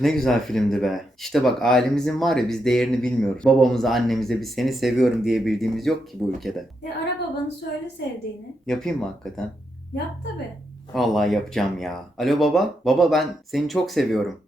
ne güzel filmdi be. İşte bak ailemizin var ya biz değerini bilmiyoruz. Babamıza annemize bir seni seviyorum diye bildiğimiz yok ki bu ülkede. E ara babanı söyle sevdiğini. Yapayım mı hakikaten? Yap tabi. Vallahi yapacağım ya. Alo baba. Baba ben seni çok seviyorum.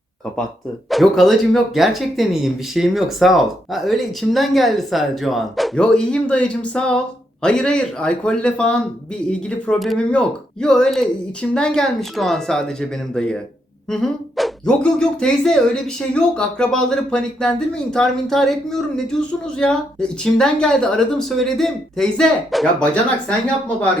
Kapattı. Yok halacım yok. Gerçekten iyiyim. Bir şeyim yok. Sağ ol. Ha öyle içimden geldi sadece o an. Yo iyiyim dayıcım sağ ol. Hayır hayır alkolle falan bir ilgili problemim yok. Yo öyle içimden gelmişti o an sadece benim dayı. Hı hı. Yok yok yok teyze öyle bir şey yok. Akrabaları paniklendirme intihar intihar etmiyorum. Ne diyorsunuz ya? ya? içimden geldi aradım söyledim. Teyze. Ya bacanak sen yapma bari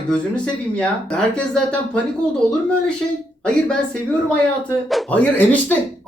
gözünü seveyim ya. Herkes zaten panik oldu olur mu öyle şey? Hayır ben seviyorum hayatı. Hayır enişte.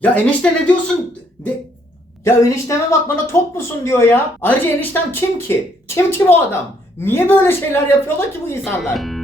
Ya enişte ne diyorsun? De, ya enişteme bak bana top musun diyor ya. Ayrıca eniştem kim ki? Kim ki bu adam? Niye böyle şeyler yapıyorlar ki bu insanlar?